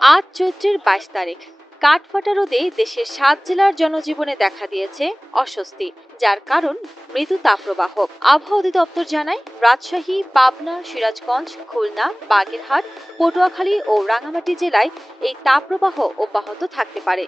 আজ চৈত্রের বাইশ তারিখ। কাঠফাটা রোদে দেশের সাত জেলার জনজীবনে দেখা দিয়েছে অস্বস্তি, যার কারণ মৃদু তাপপ্রবাহ। আবহাওয়া অধিদপ্তর জানায়, রাজশাহী, পাবনা, সিরাজগঞ্জ, খুলনা, বাগেরহাট, পটুয়াখালী ও রাঙামাটি জেলায় এই তাপপ্রবাহ অব্যাহত থাকতে পারে।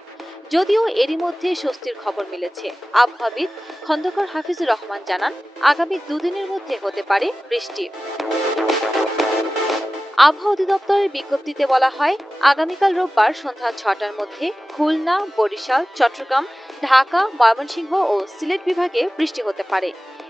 যদিও এরই মধ্যে স্বস্তির খবর মিলেছে। আবহাওয়াবিদ খন্দকার হাফিজুর রহমান জানান, আগামী দুদিনের মধ্যে হতে পারে বৃষ্টি। আবহাওয়া অধিদপ্তরের বিজ্ঞপ্তিতে বলা হয়, আগামীকাল রোববার সন্ধ্যা ছটার মধ্যে খুলনা, বরিশাল, চট্টগ্রাম, ঢাকা, ময়মনসিংহ ও সিলেট বিভাগে বৃষ্টি হতে পারে।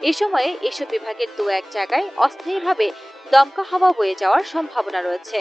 এ সময়ে এসব বিভাগের দু এক জায়গায় অস্থায়ীভাবে দমকা হাওয়া বয়ে যাওয়ার সম্ভাবনা রয়েছে।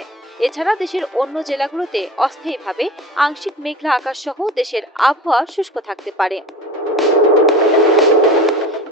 এছাড়া দেশের অন্য জেলাগুলোতে অস্থায়ীভাবে আংশিক মেঘলা আকাশ সহ দেশের আবহাওয়া শুষ্ক থাকতে পারে।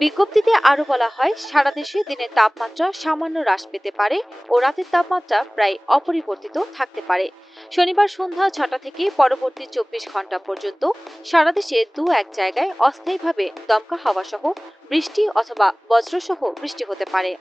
বিজ্ঞপ্তিতে আরও বলা হয়, সারা দেশে দিনের তাপমাত্রা সামান্য হ্রাস পেতে পারে ও রাতের তাপমাত্রা প্রায় অপরিবর্তিত থাকতে পারে। শনিবার সন্ধ্যা ছটা থেকে পরবর্তী চব্বিশ ঘণ্টা পর্যন্ত সারা দেশে দু এক জায়গায় অস্থায়ীভাবে দমকা হাওয়া সহ বৃষ্টি অথবা বজ্রসহ বৃষ্টি হতে পারে।